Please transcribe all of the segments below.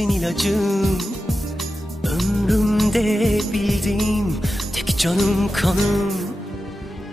sensin ilacım Ömrümde bildiğim tek canım kanım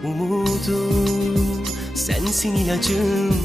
Umudum sensin ilacım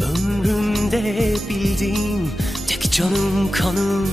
Ömrümde bildiğim tek canım kanım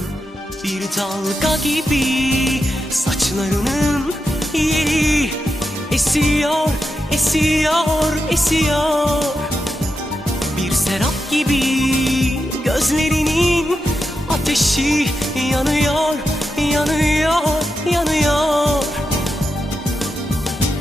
Bir dalga gibi saçlarının yeri Esiyor, esiyor, esiyor. Bir serap gibi gözlerinin ateşi yanıyor, yanıyor, yanıyor.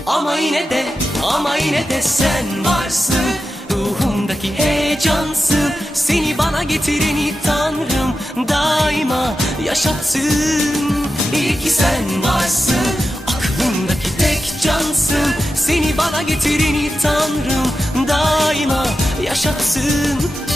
Ama yine de, ama yine de sen varsın. Ruhumdaki heyecansın Seni bana getireni Tanrım Daima yaşatsın. İyi ki sen varsın. Aklımdaki tek cansın Seni bana getireni Tanrım Daima yaşatsın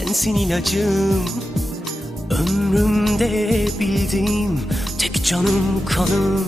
sensin ilacım Ömrümde bildiğim tek canım kanım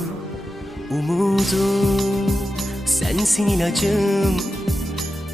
Umudum. Sensin ilacım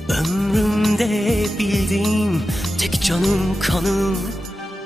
Ömrümde bildiğim tek canım kanım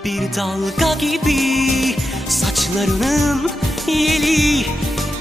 Bir dalga gibi saçlarının yeli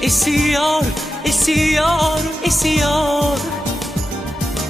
Esiyor, esiyor, esiyor.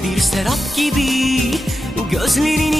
Bir serap gibi gözlerinin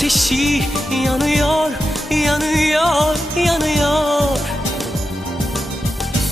ateşi yanıyor, yanıyor, yanıyor.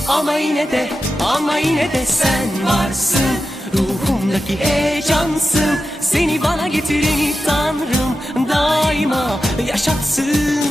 Ama yine de, ama yine de sen varsın. Ruhumdaki heyecansın. Seni bana getireni Tanrım daima yaşatsın.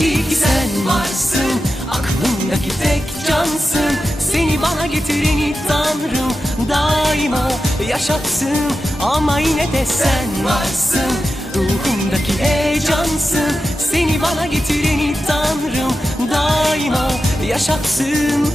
İyi ki sen varsın. Aklımdaki tek cansın. Seni bana getireni Tanrım daima yaşatsın. Ama yine de sen varsın. Ruhumdaki heyecansın. Seni bana getireni Tanrım daima yaşatsın.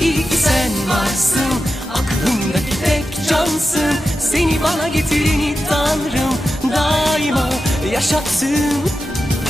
İyi ki sen varsın Aklımdaki tek cansın Seni bana getireni Tanrım Daima yaşatsın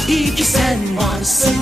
İyi ki sen varsın